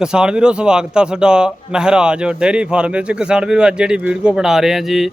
ਕਿਸਾਨ ਵੀਰੋ, ਸਵਾਗਤ ਆ ਤੁਹਾਡਾ ਮਹਾਰਾਜ ਡੇਅਰੀ ਫਾਰਮ ਦੇ ਵਿੱਚ। ਕਿਸਾਨ ਵੀਰੋ, ਅੱਜ ਜਿਹੜੀ ਵੀਡੀਓ ਬਣਾ ਰਹੇ ਆ ਜੀ,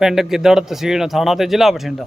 ਪਿੰਡ ਗਿੱਦੜ ਤਹਿਸੀਲ ਥਾਣਾ ਤੇ ਜ਼ਿਲ੍ਹਾ ਬਠਿੰਡਾ।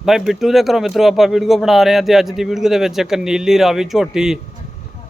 ਬਾਈ, ਬਿੱਟੂ ਦੇ ਘਰੋਂ ਮਿੱਤਰੋ, ਆਪਾਂ ਵੀਡੀਓ ਬਣਾ ਰਹੇ ਆ ਤੇ ਅੱਜ ਦੀ ਵੀਡੀਓ ਦੇ ਵਿੱਚ ਇੱਕ ਨੀਲੀ ਰਾਵੀ ਝੋਟੀ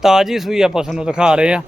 ਤਾਜੀ ਸੂਈ ਆਪਾਂ ਤੁਹਾਨੂੰ ਦਿਖਾ ਰਹੇ ਆ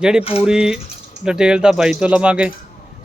ਜਿਹੜੀ ਪੂਰੀ ਡਿਟੇਲ ਦਾ ਬਾਈ ਤੋਂ ਲਵਾਂਗੇ।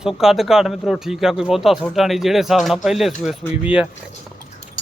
ਸੋ ਕੱਦ ਘਾਟ ਮਿੱਤਰੋ, ਠੀਕ ਆ, ਕੋਈ ਬਹੁਤਾ ਛੋਟਾ ਨਹੀਂ, ਜਿਹੜੇ ਹਿਸਾਬ ਨਾਲ ਪਹਿਲੇ ਸੂਏ ਸੂਈ ਵੀ ਹੈ।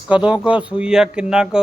ਕਦੋਂ ਕੁ ਸੂਈ ਆ ਕਿੰਨਾ ਕੁ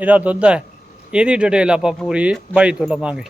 ਇਹਦਾ ਦੁੱਧ ਹੈ ਇਹਦੀ ਡਿਟੇਲ ਆਪਾਂ ਪੂਰੀ ਬਾਈ ਤੋਂ ਲਵਾਂਗੇ।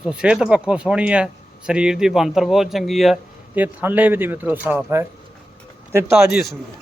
ਸੋ ਸਿਹਤ ਪੱਖੋਂ ਸੋਹਣੀ ਹੈ ਸਰੀਰ ਦੀ ਬਣਤਰ ਬਹੁਤ ਚੰਗੀ ਹੈ ਤੇ ਥੱਲੇ ਵੀ ਦੀ ਮਿੱਤਰੋ ਸਾਫ਼ ਹੈ ਤੇ ਤਾਜੀ ਸੂਈ ਹੈ।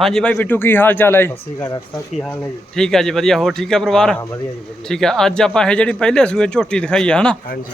ਹਾਂਜੀ ਬਾਈ ਬਿੱਟੂ ਕੀ ਹਾਲ ਚਾਲ ਹੈ ਜੀ? ਸਤਿ ਸ਼੍ਰੀ ਅਕਾਲ ਡਾਕਟਰ ਸਾਹਿਬ ਕੀ ਹਾਲ ਨੇ ਜੀ? ਠੀਕ ਹੈ ਜੀ ਵਧੀਆ ਹੋਰ ਠੀਕ ਹੈ ਪਰਿਵਾਰ? ਹਾਂ ਵਧੀਆ ਜੀ ਵਧੀਆ। ਠੀਕ ਹੈ ਅੱਜ ਆਪਾਂ ਇਹ ਜਿਹੜੀ ਪਹਿਲੇ ਸੂਏ ਝੋਟੀ ਦਿਖਾਈ ਹੈ ਹਨਾ? ਹਾਂਜੀ।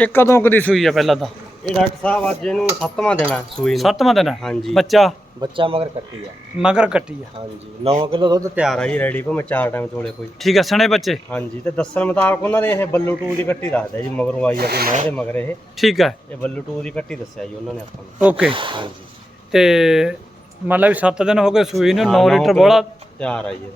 ਇਹ ਕਦੋਂ ਕਦੀ ਸੂਈ ਆ ਪਹਿਲਾਂ ਤਾਂ? ਇਹ ਡਾਕਟਰ ਸਾਹਿਬ ਅੱਜ ਇਹਨੂੰ ਸੱਤਵਾਂ ਦੇਣਾ ਸੂਈ ਨੂੰ। ਸੱਤਵਾਂ ਦਿਨ ਹੈ ਹਾਂਜੀ। ਬੱਚਾ? ਬੱਚਾ ਮਗਰ ਕੱਟੀ ਆ। ਮਗਰ ਕੱਟੀ ਆ। ਹਾਂਜੀ। 9 ਕਿਲੋ ਦੁੱਧ ਤਿਆਰ ਆ ਜੀ ਰੈਡੀ ਮੈਂ ਚਾਰ ਟਾਈਮ ਚੋਲੇ ਕੋਈ। ਠੀਕ ਹੈ ਸਣੇ ਬੱਚੇ? ਹਾਂਜੀ ਤੇ ਦੱਸਣ ਮੁਤਾਬਕ ਉਹਨਾਂ ਦੇ ਇਹ ਬੱਲੂ ਟੂਲ ਦੀ ਕੱਟੀ ਦੱਸਦਾ ਜੀ ਮਗਰੋਂ ਆਈ ਆ ਕੋਈ ਮੈਂ ਦੇ ਮਗਰ ਇਹ। ਠੀਕ ਹੈ ਇਹ ਬੱਲੂ ਟੂਲ ਦੀ ਕੱਟੀ ਦੱਸਿਆ ਜੀ ਉਹਨਾਂ ਨੇ ਆਪਾਂ ਨੂੰ। ਓਕੇ। ਹਾਂਜੀ। ਤੇ ਮੰਨ ਲਾ ਵੀ 7 ਦਿਨ ਹੋ ਗਏ ਸੂਈ ਨੂੰ ਹਾਂ, 9 ਨੌ ਲੀਟਰ ਕਿਲੋ ਬੋਲਾ ਤਿਆਰ ਆ ਜੀ।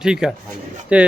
ਠੀਕ ਹੈ ਹਾਂਜੀ। ਤੇ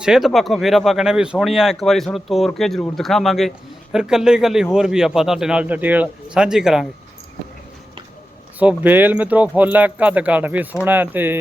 ਸਿਹਤ ਪੱਖੋਂ ਫਿਰ ਆਪਾਂ ਕਹਿੰਦੇ ਵੀ ਸੋਹਣੀ ਆ ਇੱਕ ਵਾਰੀ ਤੁਹਾਨੂੰ ਤੋਰ ਕੇ ਜ਼ਰੂਰ ਦਿਖਾਵਾਂਗੇ। ਫਿਰ ਕੱਲੇ ਕੱਲੇ ਹੋਰ ਵੀ ਆਪਾਂ ਤੁਹਾਡੇ ਨਾਲ ਡਿਟੇਲ ਸਾਂਝੀ ਕਰਾਂਗੇ। ਸੋ ਬੇਲ ਮਿੱਤਰੋ, ਫੁੱਲ ਹੈ, ਕੱਦ ਕਾਠ ਵੀ ਸੋਹਣਾ ਹੈ ਤੇ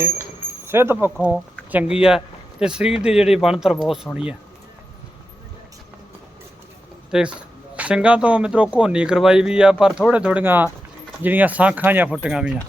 ਸਿਹਤ ਪੱਖੋਂ ਚੰਗੀ ਹੈ ਤੇ ਸਰੀਰ ਦੀ ਜਿਹੜੀ ਬਣਤਰ ਬਹੁਤ ਸੋਹਣੀ ਹੈ। ਤੇ ਸਿੰਘਾਂ ਤੋਂ ਮਿੱਤਰੋ, ਘੋਨੀ ਕਰਵਾਈ ਵੀ ਆ, ਪਰ ਥੋੜੇ ਥੋੜੀਆਂ ਜਿਹੜੀਆਂ ਸਾਂਖਾਂ ਜਾਂ ਫੁੱਟੀਆਂ ਵੀ ਆ,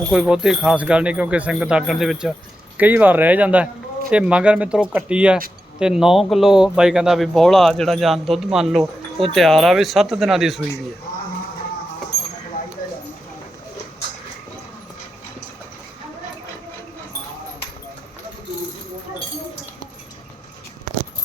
ਉਹ ਕੋਈ ਬਹੁਤੀ ਖਾਸ ਗੱਲ ਨਹੀਂ ਕਿਉਂਕਿ ਸਿੰਘ ਦਾਗਣ ਦੇ ਵਿੱਚ ਕਈ ਵਾਰ ਰਹਿ ਜਾਂਦਾ ਤੇ ਮਗਰ ਮਿੱਤਰੋ ਕੱਟੀ ਆ ਤੇ 9 ਕਿਲੋ ਬਾਈ ਕਹਿੰਦਾ ਵੀ ਬੋਲਾ ਜਿਹੜਾ ਜਾਂ ਦੁੱਧ ਮੰਨ ਲਓ ਉਹ ਤਿਆਰ ਆ ਵੀ 7 ਦਿਨਾਂ ਦੀ ਸੂਈ ਵੀ ਹੈ।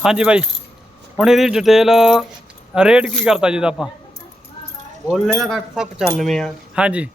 ਹਾਂਜੀ ਬਾਈ ਹੁਣ ਇਹਦੀ ਡਿਟੇਲ ਰੇਟ ਕੀ ਕਰਤਾ ਜੀ ਦਾ ਆਪਾਂ? ਬੋਲਨੇ ਦਾ ਡਾਕਟਰ ਸਾਹਿਬ 95 ਆ। ਹਾਂਜੀ।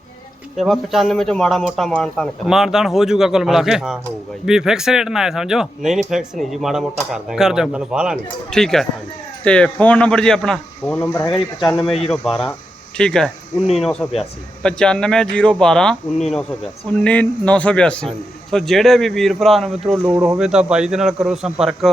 ਤੇ ਬਾ 95 ਚੋਂ ਮਾੜਾ ਮੋਟਾ ਮਾਨ ਤਾਨ ਕਰਾਂ ਮਾਨਦਾਨ ਹੋ ਜਾਊਗਾ ਕੁੱਲ ਮਿਲਾ ਕੇ? ਹਾਂ ਹੋਊਗਾ ਜੀ। ਵੀ ਫਿਕਸ ਰੇਟ ਨਾ ਹੈ ਸਮਝੋ? ਨਹੀਂ ਨਹੀਂ ਫਿਕਸ ਨਹੀਂ ਜੀ ਮਾੜਾ ਮੋਟਾ ਕਰ ਦਾਂਗੇ। ਕਰ। ਤੁਹਾਨੂੰ ਬਾਹਲਾ ਨਹੀਂ। ਠੀਕ ਹੈ। ਹਾਂਜੀ। ਤੇ ਫੋਨ ਨੰਬਰ ਜੀ ਆਪਣਾ? ਫੋਨ ਨੰਬਰ ਹੈਗਾ ਜੀ 95012 ਠੀਕ ਹੈ। 19982 95012 19982 19982 ਹਾਂਜੀ। ਸੋ ਜਿਹੜੇ ਵੀ ਵੀਰ ਭਰਾ ਨੂੰ ਮਿੱਤਰੋ ਲੋੜ ਹੋਵੇ ਤਾਂ ਬਾਈ ਦੇ ਨਾਲ ਕਰੋ ਸੰਪਰਕ।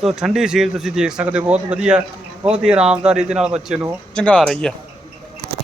ਸੋ ਠੰਡੀ ਸੀਲ ਤੁਸੀਂ ਦੇਖ ਸਕਦੇ ਹੋ ਬਹੁਤ ਵਧੀਆ ਬਹੁਤ ਹੀ ਆਰਾਮਦਾਰੀ ਦੇ ਨਾਲ ਬੱਚੇ ਨੂੰ ਚੰਗਾ ਰਹੀ ਹੈ।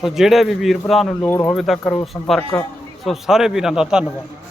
ਸੋ ਜਿਹੜੇ ਵੀ ਵੀਰ ਭਰਾ ਨੂੰ ਲੋੜ ਹੋਵੇ ਤਾਂ ਕਰੋ ਸੰਪਰਕ। ਸੋ ਸਾਰੇ ਵੀਰਾਂ ਦਾ ਧੰਨਵਾਦ।